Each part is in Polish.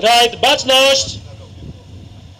Rajd, baczność!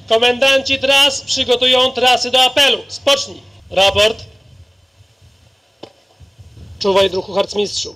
Komendanci tras przygotują trasy do apelu. Spocznij. Raport. Czuwaj druhu harcmistrzu.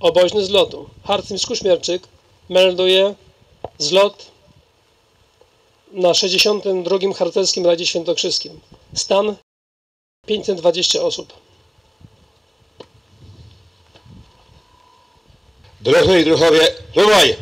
Oboźny z lotu. Harcmistrz Kuśmierczyk melduje zlot na 62. harcerskim Radzie Świętokrzyskim. Stan 520 osób. Druhy i druhowie, czuwaj! Rajd,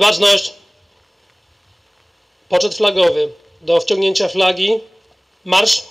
baczność! Poczet flagowy. Do wciągnięcia flagi. Marsz.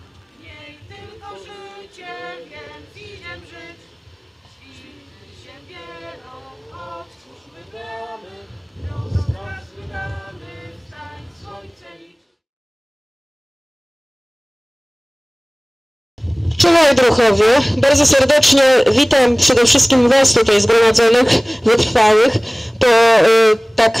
Czołaj druchowie, bardzo serdecznie witam przede wszystkim Was tutaj zgromadzonych, wytrwałych, po y, tak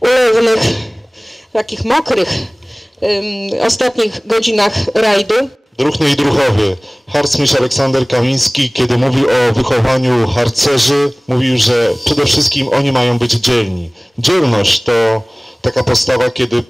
ulewnych, takich mokrych ym, ostatnich godzinach rajdu. Druhny i druhowie. Harcmistrz Aleksander Kamiński, kiedy mówił o wychowaniu harcerzy, mówił, że przede wszystkim oni mają być dzielni. Dzielność to taka postawa, kiedy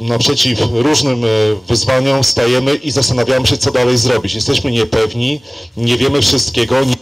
naprzeciw różnym e, wyzwaniom stajemy i zastanawiamy się, co dalej zrobić. Jesteśmy niepewni, nie wiemy wszystkiego, nie,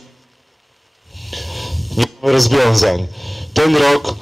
nie mamy rozwiązań. Ten rok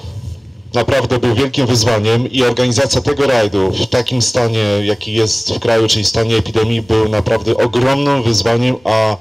naprawdę był wielkim wyzwaniem i organizacja tego rajdu w takim stanie, jaki jest w kraju, czyli stanie epidemii, był naprawdę ogromnym wyzwaniem, a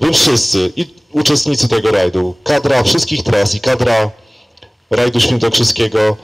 wy wszyscy i uczestnicy tego rajdu, kadra wszystkich tras i kadra rajdu świętokrzyskiego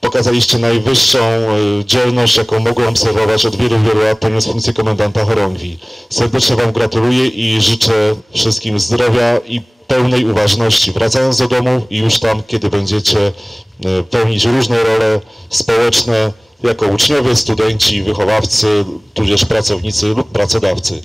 pokazaliście najwyższą e, dzielność, jaką mogłem obserwować od wielu, wielu lat, pełniąc funkcję komendanta chorągwi. Serdecznie Wam gratuluję i życzę wszystkim zdrowia i pełnej uważności, wracając do domu i już tam, kiedy będziecie e, pełnić różne role społeczne, jako uczniowie, studenci, wychowawcy, tudzież pracownicy lub pracodawcy.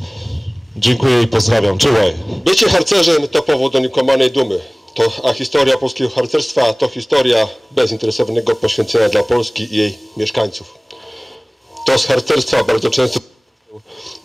Dziękuję i pozdrawiam. Czuwaj! Bycie harcerzem to powód do niekomanej dumy. To, a historia polskiego harcerstwa to historia bezinteresownego poświęcenia dla Polski i jej mieszkańców. To z harcerstwa bardzo często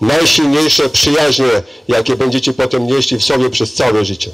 najsilniejsze przyjaźnie, jakie będziecie potem nieśli w sobie przez całe życie.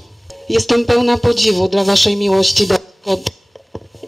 Jestem pełna podziwu dla Waszej miłości do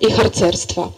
i harcerstwa.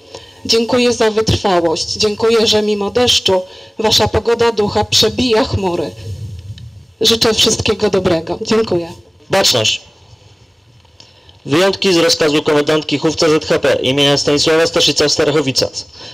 Dziękuję za wytrwałość. Dziękuję, że mimo deszczu Wasza pogoda ducha przebija chmury. Życzę wszystkiego dobrego. Dziękuję. Baczność. Wyjątki z rozkazu komendantki Chówca ZHP imienia Stanisława Staszica w Starachowicach.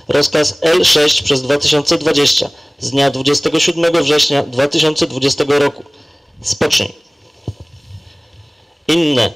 Rozkaz L6 przez 2020 z dnia 27 września 2020 roku. Spocznij. Inne.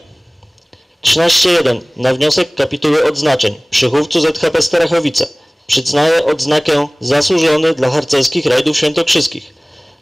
13.1. Na wniosek kapituły odznaczeń przy Chówcu ZHP Starachowice przyznaję odznakę zasłużony dla harcerskich rajdów świętokrzyskich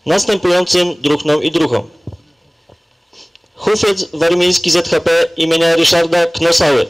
następującym druhnom i druhom. Hufiec warmiński ZHP imienia Ryszarda Knosały.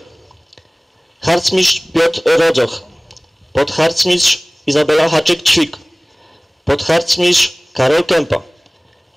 Harcmistrz Piotr Rodzoch. Podharcmistrz Izabela Haczyk-Ćwik. Podharcmistrz Karol Kępa.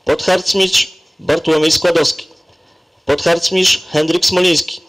Podharcmistrz Bartłomiej Składowski. Podharcmistrz Henryk Smoliński.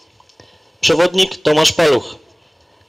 Przewodnik Tomasz Paluch.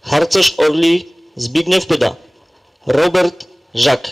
Harcerz Orli Zbigniew Pyda. Robert Żak.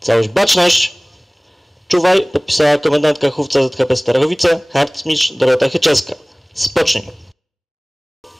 Całość baczność. Czuwaj, podpisała komendantka chówca ZKP Starachowice, harcmistrz Dorota Chyczeska. Spocznij.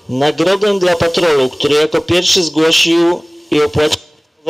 Nagrodę dla patrolu, który jako pierwszy zgłosił i opłacił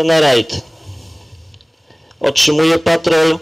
na rajd. Otrzymuje patrol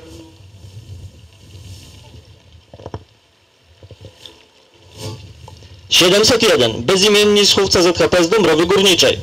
Siedemset jeden. Bezimienni z chówca ZHP z Dąbrowy Górniczej.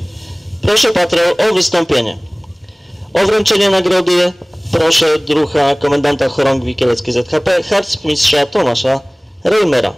Proszę patrol o wystąpienie. O wręczenie nagrody proszę druha komendanta chorągwi kieleckiej ZHP, harcmistrza Tomasza Reimera.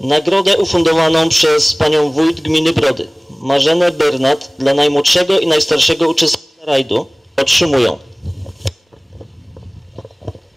Nagrodę ufundowaną przez panią wójt gminy Brody, Marzenę Bernat dla najmłodszego i najstarszego uczestnika rajdu otrzymują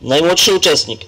Najmłodszy uczestnik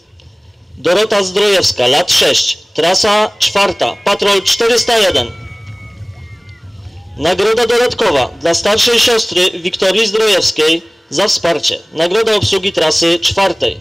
Dorota Zdrojewska, lat 6, trasa czwarta, patrol 401. Nagroda dodatkowa dla starszej siostry Wiktorii Zdrojewskiej za wsparcie. Nagroda obsługi trasy czwartej.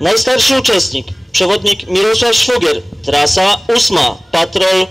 Najstarszy uczestnik, przewodnik Mirosław Szwugier, trasa ósma, patrol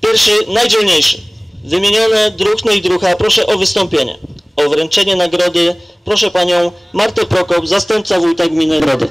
pierwszy, najdzielniejszy. Wymienione druhny i drucha, proszę o wystąpienie. O wręczenie nagrody proszę panią Martę Prokop, zastępca wójta gminy Brody.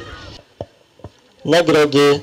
Nagrody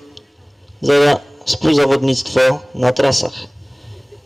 za współzawodnictwo na trasach.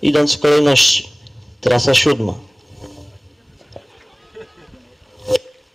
Idąc w kolejności. Trasa siódma.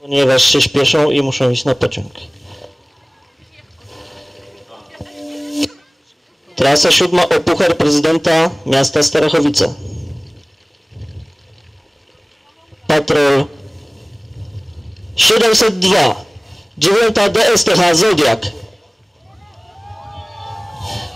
Ponieważ się śpieszą i muszą iść na pociąg. Trasa siódma o Prezydenta Miasta Starachowice. Patrol 702 dziewiąta DSTH Zodiak.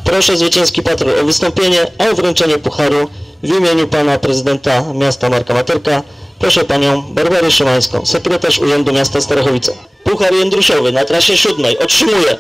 Proszę zwycięski patrol o wystąpienie, o wręczenie pucharu w imieniu pana prezydenta miasta Marka Materka proszę panią Barbarę Szymańską, sekretarz Urzędu Miasta Starachowice. Puchar Jędruszowy na trasie siódmej otrzymuje.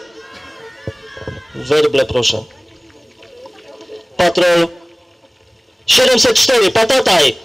Werble proszę. Patrol 704 Patataj.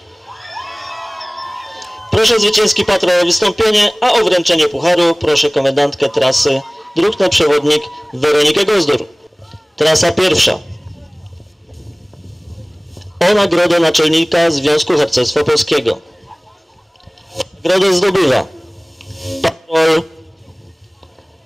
Proszę zwycięski patrol o wystąpienie, a o wręczenie pucharu proszę komendantkę trasy, druhny przewodnik Weronikę Gozdur. Trasa pierwsza. O nagrodę naczelnika Związku Harcerstwa Polskiego. Nagrodę zdobywa patrol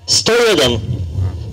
101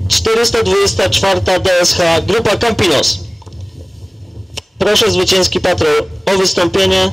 424 DSH Grupa Campinos. Proszę zwycięski patrol o wystąpienie,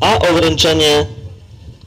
a o wręczenie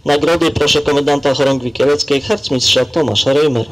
nagrody proszę komendanta chorągwi kieleckiej harcmistrza Tomasza Reimera.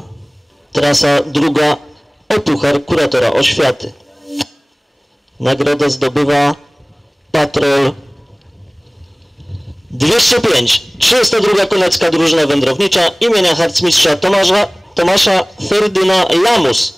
Trasa druga o puchar kuratora oświaty. Nagrodę zdobywa patrol 205, 302 Konecka Drużyna Wędrownicza imienia harcmistrza Tomasza, Tomasza Ferdyna Lamus.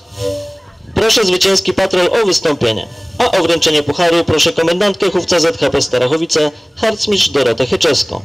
Proszę zwycięski patrol o wystąpienie. A o wręczenie pucharu proszę komendantkę chówca ZHP Starachowice, harcmistrz Dorotę Hyczewską.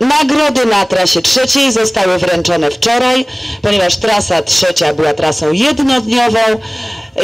Nagrody na trasie trzeciej zostały wręczone wczoraj, ponieważ trasa trzecia była trasą jednodniową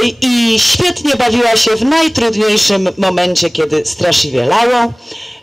i- i świetnie bawiła się w najtrudniejszym momencie, kiedy straszliwie lało.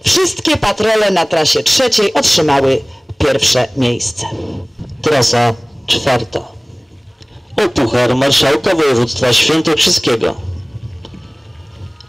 Wszystkie patrole na trasie trzeciej otrzymały pierwsze miejsce. Trasa czwarta. O Puchar Marszałka Województwa Świętokrzyskiego.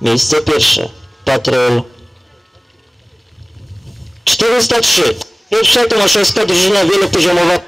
Miejsce pierwsze. Patrol 403. Pierwsza Tomaszewska Drużyna Wielopoziomowa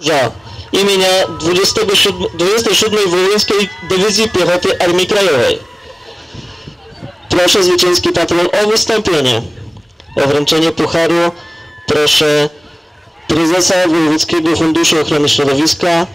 za imienia 27, 27 Wołyńskiej Dywizji Piechoty Armii Krajowej. Proszę zwycięski patrol o wystąpienie. O wręczenie pucharu proszę prezesa Wojewódzkiego Funduszu Ochrony Środowiska,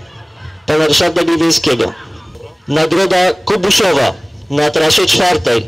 pana Ryszarda Gliwińskiego. Nagroda Kubusiowa na trasie czwartej.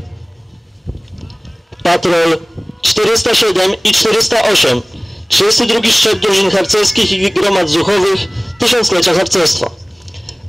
Patrol 407 i 408. 32 szczep drużyn harcerskich i gromad zuchowych tysiąclecia harcerstwa.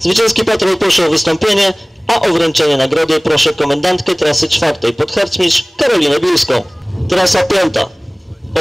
Zwycięski patrol proszę o wystąpienie, a o wręczenie nagrody proszę komendantkę trasy czwartej podharcmistrz Karolinę Bielską. Trasa piąta.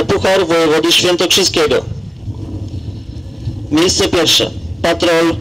O Puchar Wojewody Świętokrzyskiego. Miejsce pierwsze. Patrol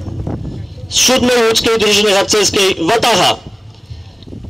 z siódmej łódzkiej drużyny harcerskiej Wataha.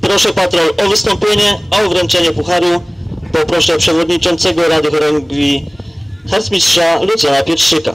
Proszę patrol o wystąpienie, a o wręczenie pucharu poproszę przewodniczącego Rady Chorągwi harcmistrza Lucjana Pietrzyka.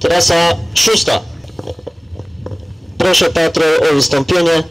Trasa szósta. Proszę patrol o wystąpienie,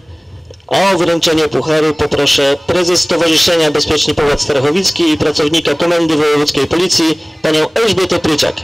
o wręczenie pucharu poproszę prezes Stowarzyszenia Bezpieczny Powiat Starachowicki i pracownika Komendy Wojewódzkiej Policji panią Elżbietę Pryczak.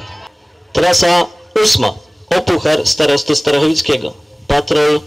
Trasa ósma. O puchar starosty Starachowickiego. Patrol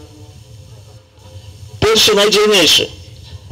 pierwszy najdzielniejszy.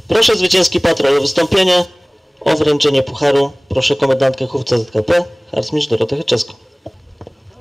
Proszę zwycięski patrol o wystąpienie. O wręczenie pucharu proszę komendantkę chówca ZKP, harcmistrz Dorotę Hyczewską.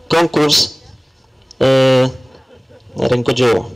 Konkurs yy, na rękodzieło.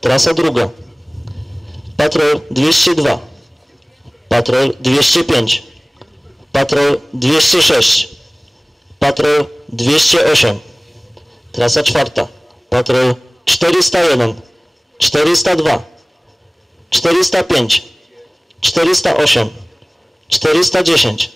Trasa druga. Patrol 202. Patrol 205. Patrol 206. Patrol 208. Trasa czwarta. Patrol 401. 402. 405. 408. 410.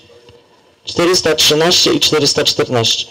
413 i 414.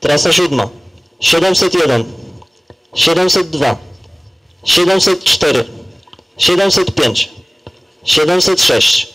Trasa siódma. 701. 702. 704. 705. 706.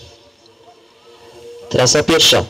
Trasa pierwsza.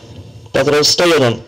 Patrol 101,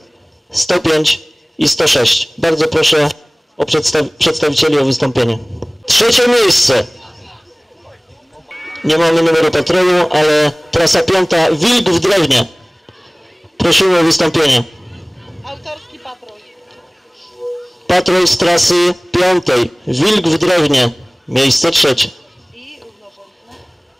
105 i 106. Bardzo proszę o przedstaw przedstawicieli o wystąpienie. Trzecie miejsce. Nie mamy numeru patrolu, ale trasa piąta, Wilk w drewnie. Prosimy o wystąpienie. Autorski patrol. Patrol z trasy piątej. Wilk w drewnie. Miejsce trzecie.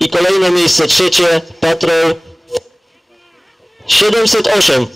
I kolejne miejsce trzecie. Patrol 708.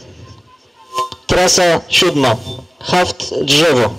Trasa siódma. Haft drzewo.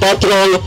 Patrol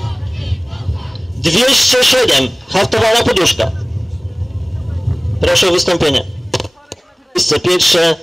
207. Haftowana poduszka. Proszę o wystąpienie. Miejsce pierwsze.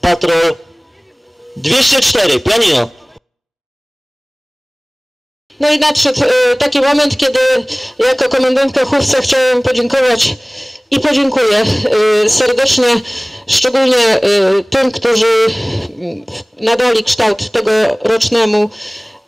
Patrol 204. Pianino. No i nadszedł e, taki moment, kiedy jako komendantka chówca chciałem podziękować i podziękuję e, serdecznie, szczególnie e, tym, którzy nadali kształt tegorocznemu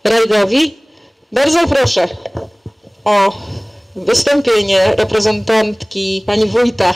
rajdowi. Bardzo proszę o wystąpienie reprezentantki pani wójta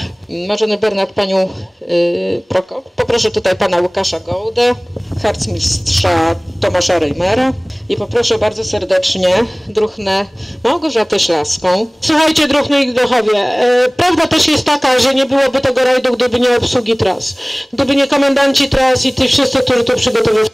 Marzeny Bernat, panią y, Prokop. Poproszę tutaj pana Łukasza Gołdę, harcmistrza Tomasza Reimera i poproszę bardzo serdecznie druchnę Małgorzatę Szlaską. Słuchajcie, druchny i druchowie, e, prawda też jest taka, że nie byłoby tego rajdu, gdyby nie obsługi tras, gdyby nie komendanci tras i tych wszyscy, którzy to przygotowują.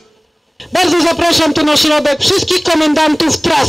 Bardzo zapraszam tu na środek wszystkich komendantów tras.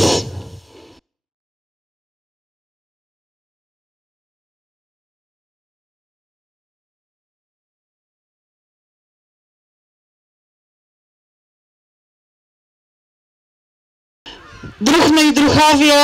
Druchny i druchowie.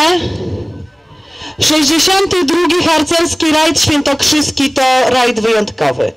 62. harcerski rajd świętokrzyski to rajd wyjątkowy.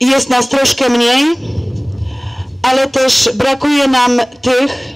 Jest nas troszkę mniej, ale też brakuje nam tych,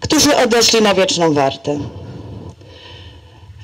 którzy odeszli na wieczną wartę.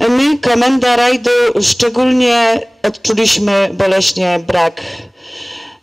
My, komenda rajdu, szczególnie odczuliśmy boleśnie brak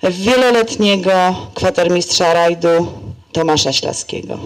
wieloletniego kwatermistrza rajdu Tomasza Ślaskiego.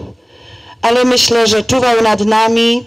Ale myślę, że czuwał nad nami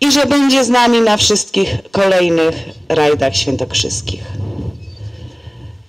i że będzie z nami na wszystkich kolejnych rajdach świętokrzyskich.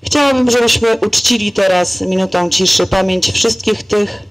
Chciałabym, żebyśmy uczcili teraz minutą ciszy pamięć wszystkich tych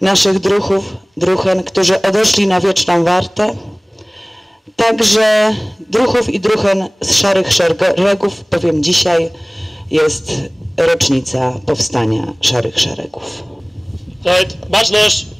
naszych druchów, druchen, którzy odeszli na wieczną wartę. Także druchów i druchen z szarych szeregów, bowiem dzisiaj jest rocznica powstania szarych szeregów. Rajd, baczność.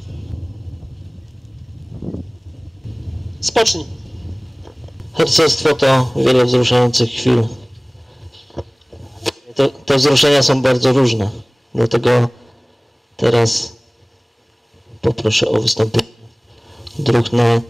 Spocznij. Harcerstwo to wiele wzruszających chwil. Te, te wzruszenia są bardzo różne. Dlatego teraz poproszę o wystąpienie druhna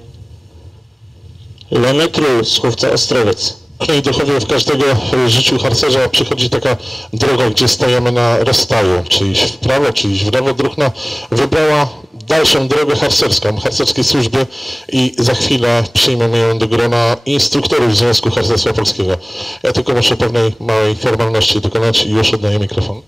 Leny Król z Chówca Ostrowiec. Szanowni duchowie, w każdego życiu harcerza przychodzi taka droga, gdzie stajemy na rozstaju, czy iść w prawo, czy iść w lewo. Druhna wybrała dalszą drogę harcerską, harcerskiej służby i za chwilę przyjmiemy ją do grona instruktorów Związku Harcerstwa Polskiego. Ja tylko muszę pewnej małej formalności dokonać i już oddaję mikrofon.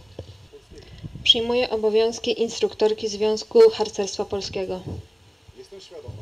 Przyjmuję obowiązki instruktorki Związku Harcerstwa Polskiego. Jestem świadoma.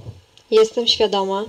Jestem świadoma.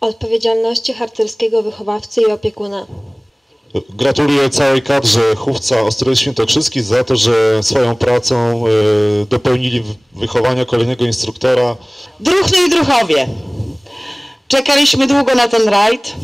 Odpowiedzialności harcerskiego wychowawcy i opiekuna. Gratuluję całej kadrze Chówca Ostrowiec Świętokrzyski za to, że swoją pracą y, dopełnili wychowania kolejnego instruktora. Druchny i druchowie. Czekaliśmy długo na ten rajd.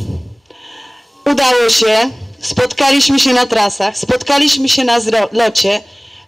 Udało się. Spotkaliśmy się na trasach, spotkaliśmy się na locie.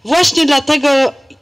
Właśnie dlatego,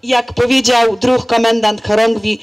jak powiedział druh komendant chorągwi,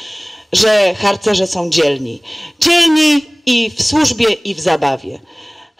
że harcerze są dzielni. Dzielni i w służbie, i w zabawie.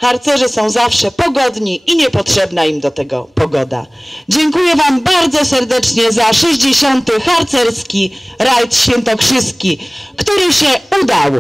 Harcerze są zawsze pogodni i niepotrzebna im do tego pogoda. Dziękuję Wam bardzo serdecznie za 60. harcerski rajd świętokrzyski, który się udał.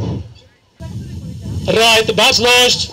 Rajd, baczność.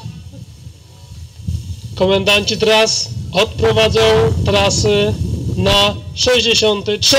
Komendanci tras odprowadzą trasy na 63.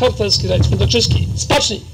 harcerski rajd świętokrzyski. Spocznij.